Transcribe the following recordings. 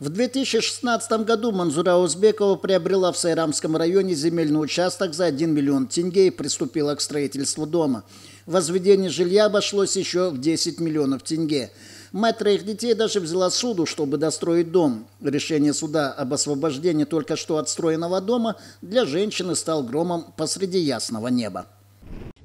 В 2016 году Манзура Узбекова приобрела в Сайрамском районе земельный участок за 1 миллион тенге и приступила к строительству дома. Возведение жилья обошлось еще в 10 миллионов тенге. Мать троих детей даже взяла суду, чтобы достроить дом. Решение суда об освобождении только что отстроенного дома для женщины стал громом посреди ясного неба.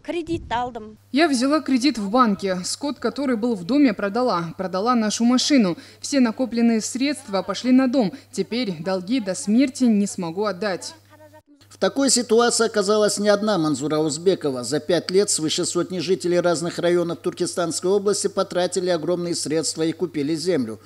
Кредит алдым Я взяла кредит в банке. Скот, который был в доме, продала. Продала нашу машину. Все накопленные средства пошли на дом. Теперь долги до смерти не смогу отдать. В такой ситуации оказалась не одна Манзура Узбекова. За пять лет свыше сотни жителей разных районов Туркестанской области потратили огромные средства и купили землю.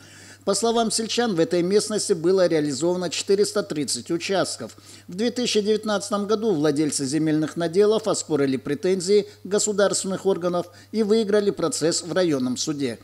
По словам сельчан, в этой местности было реализовано 430 участков. В 2019 году владельцы земельных наделов оспорили претензии государственных органов и выиграли процесс в районном суде.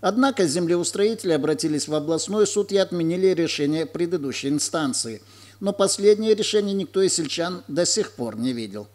Однако землеустроители обратились в областной суд и отменили решение предыдущей инстанции. Но последнее решение никто из сельчан до сих пор не видел.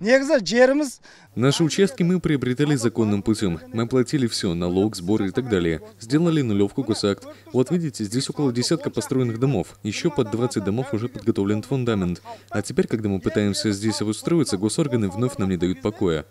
негізі жеріміз Наши участки мы приобретали законным путем. Мы оплатили все, налог, сборы и так далее. Сделали нулевку госакт. Вот видите, здесь около десятка построенных домов. Еще под 20 домов уже подготовлен фундамент. А теперь, когда мы пытаемся здесь обустроиться, госорганы вновь нам не дают покоя.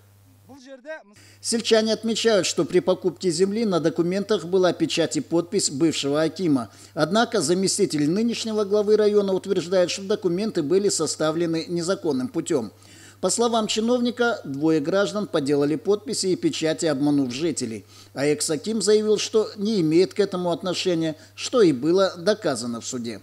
бұл жерде Сельчане отмечают, что при покупке земли на документах была печать и подпись бывшего Акима. Однако заместитель нынешнего главы района утверждает, что документы были составлены незаконным путем. По словам чиновника, двое граждан поделали подписи и печати, обманув жителей. А экс-Аким заявил, что не имеет к этому отношения, что и было доказано в суде.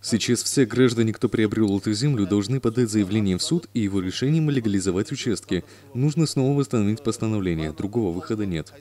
Сейчас все граждане, кто приобрел эту землю, должны подать заявление в суд и его решением легализовать участки. Нужно снова восстановить постановление. Другого выхода нет.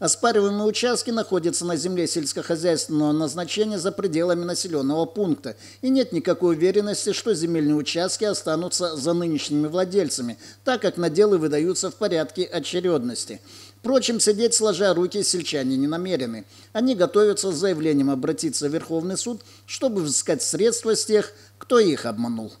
Оспариваемые участки находятся на земле сельскохозяйственного назначения за пределами населенного пункта. И нет никакой уверенности, что земельные участки останутся за нынешними владельцами, так как наделы выдаются в порядке очередности. Впрочем, сидеть сложа руки сельчане не намерены. Они готовятся с заявлением обратиться в Верховный суд, чтобы взыскать средства с тех, кто их обманул.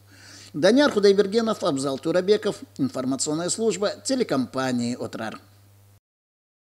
Даняр Худайбергенов, Абзал Турабеков, информационная служба телекомпании «Отрар».